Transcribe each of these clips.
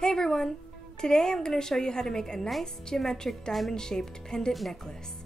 Hey everyone! Today I'm going to show you how to make a nice geometric diamond shaped pendant necklace.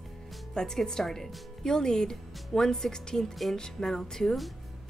Let's get started. You'll need 1 16th inch metal tube.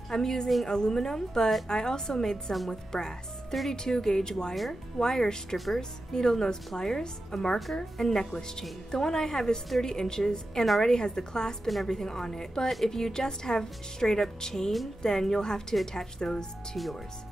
I'm using aluminum, but I also made some with brass. 32 gauge wire, wire strippers, needle nose pliers, a marker, and necklace chain. The one I have is 30 inches and already has the clasp and everything on it, but if you just have straight up chain, then you'll have to attach those to yours.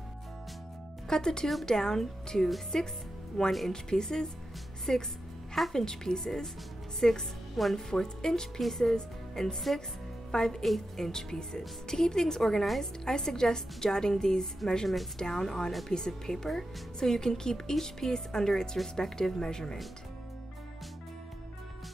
Cut the tube down to 6 1 inch pieces, 6 half inch pieces, 6 1 4 inch pieces, and 6 5 8 inch pieces. To keep things organized, I suggest jotting these measurements down on a piece of paper so you can keep each piece under its respective measurement.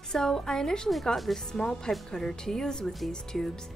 So I initially got this small pipe cutter to use with these tubes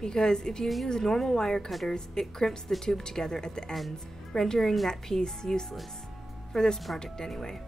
because if you use normal wire cutters, it crimps the tube together at the ends, rendering that piece useless. For this project anyway.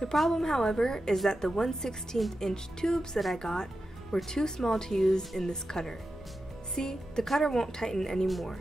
The problem, however, is that the 1 16th inch tubes that I got were too small to use in this cutter. See, the cutter won't tighten anymore.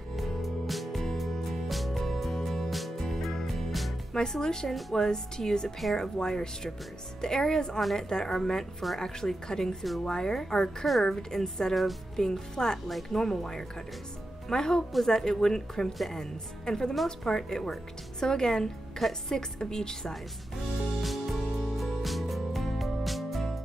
My solution was to use a pair of wire strippers. The areas on it that are meant for actually cutting through wire are curved instead of being flat like normal wire cutters. My hope was that it wouldn't crimp the ends, and for the most part it worked. So again, cut 6 of each size.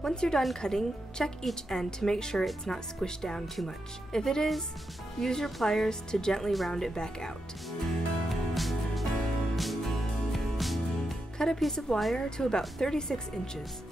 Once you're done cutting, check each end to make sure it's not squished down too much. If it is, use your pliers to gently round it back out. Cut a piece of wire to about 36 inches.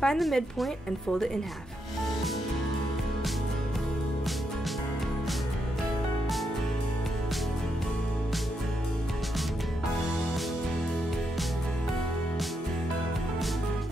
Find the midpoint and fold it in half.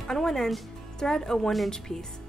On one end, thread a 1 inch piece.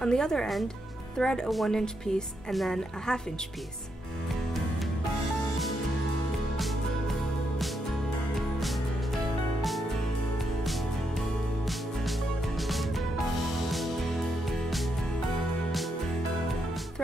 On the other end, thread a 1 inch piece and then a half inch piece.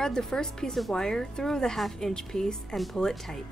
Thread the first piece of wire through the half inch piece and pull it tight.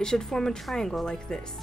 It should form a triangle like this.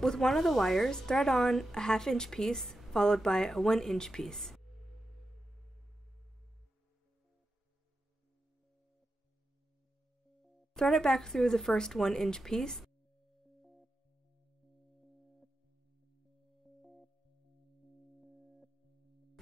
With one of the wires, thread on a half inch piece followed by a 1 inch piece. Thread it back through the first 1 inch piece.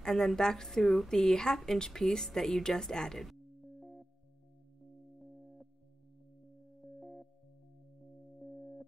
And then back through the half inch piece that you just added.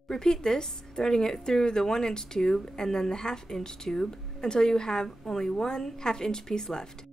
Repeat this, threading it through the 1 inch tube and then the half inch tube until you have only one half inch piece left.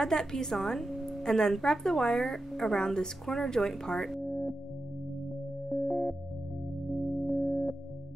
Thread that piece on, and then wrap the wire around this corner joint part,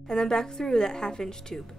and then back through that half inch tube.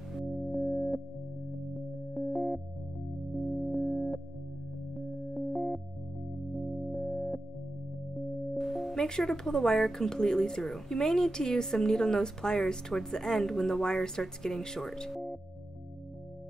Make sure to pull the wire completely through. You may need to use some needle nose pliers towards the end when the wire starts getting short.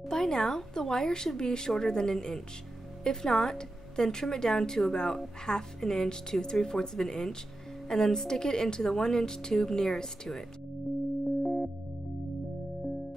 By now, the wire should be shorter than an inch, if not, then trim it down to about half an inch to 3 fourths of an inch, and then stick it into the 1 inch tube nearest to it.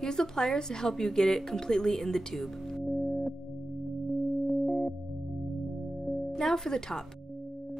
Use the pliers to help you get it completely in the tube. Now for the top.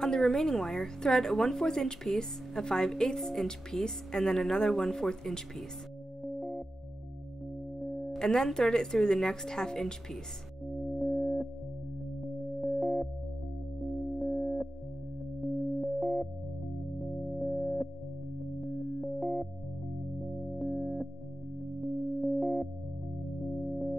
On the remaining wire, thread a 1 4 inch piece, a 5 8 inch piece, and then another 1 4 inch piece. And then thread it through the next half inch piece.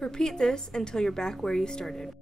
Repeat this until you're back where you started.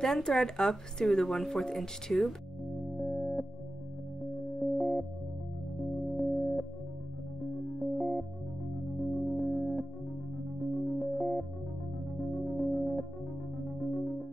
Then thread up through the 1 4 inch tube.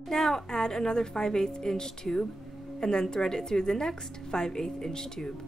Now add another 5 8 inch tube and then thread it through the next 5 8 inch tube.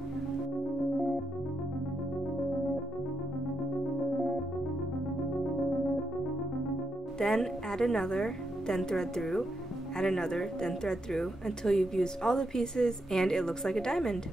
Then add another, then thread through, add another, then thread through until you've used all the pieces and it looks like a diamond.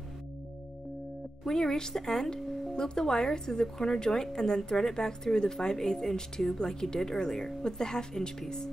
When you reach the end, loop the wire through the corner joint and then thread it back through the 5 8 inch tube like you did earlier with the half inch piece.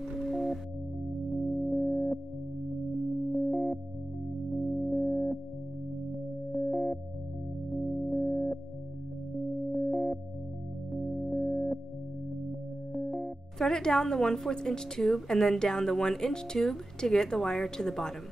Thread it down the 1 4 inch tube and then down the 1 inch tube to get the wire to the bottom.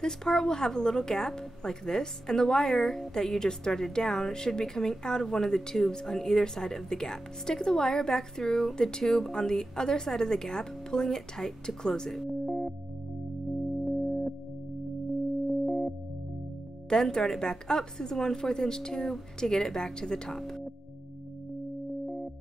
This part will have a little gap, like this, and the wire that you just threaded down should be coming out of one of the tubes on either side of the gap. Stick the wire back through the tube on the other side of the gap, pulling it tight to close it. Then thread it back up through the 1 4 inch tube to get it back to the top.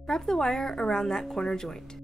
Wrap the wire around that corner joint.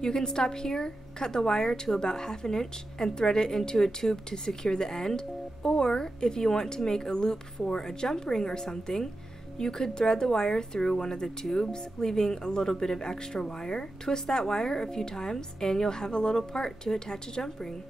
You can stop here, cut the wire to about half an inch, and thread it into a tube to secure the end, or if you want to make a loop for a jump ring or something, you could thread the wire through one of the tubes, leaving a little bit of extra wire. Twist that wire a few times, and you'll have a little part to attach a jump ring.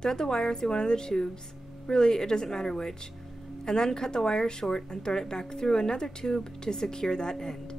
Thread the wire through one of the tubes, really it doesn't matter which, and then cut the wire short and thread it back through another tube to secure that end.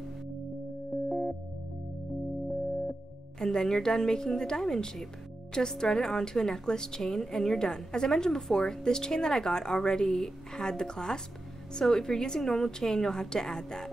And then you're done making the diamond shape. Just thread it onto a necklace chain and you're done. As I mentioned before, this chain that I got already had the clasp, so if you're using normal chain, you'll have to add that.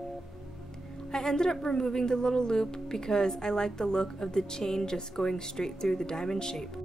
I ended up removing the little loop because I like the look of the chain just going straight through the diamond shape.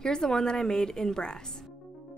Here's the one that I made in brass.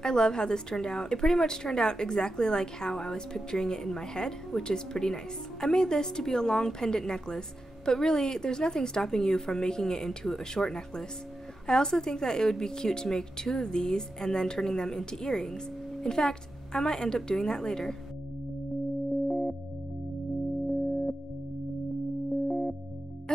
I love how this turned out. It pretty much turned out exactly like how I was picturing it in my head, which is pretty nice. I made this to be a long pendant necklace, but really, there's nothing stopping you from making it into a short necklace. I also think that it would be cute to make two of these and then turning them into earrings. In fact, I might end up doing that later.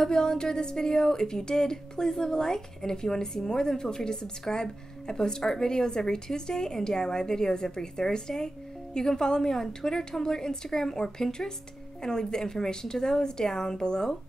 Hope you all enjoyed this video. If you did, please leave a like, and if you want to see more, then feel free to subscribe. I post art videos every Tuesday and DIY videos every Thursday. You can follow me on Twitter, Tumblr, Instagram, or Pinterest, and I'll leave the information to those down below.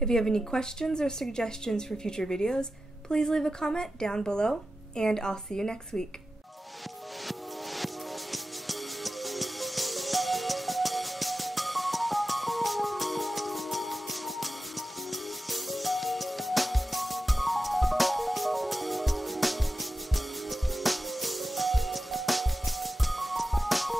If you have any questions or suggestions for future videos, please leave a comment down below, and I'll see you next week.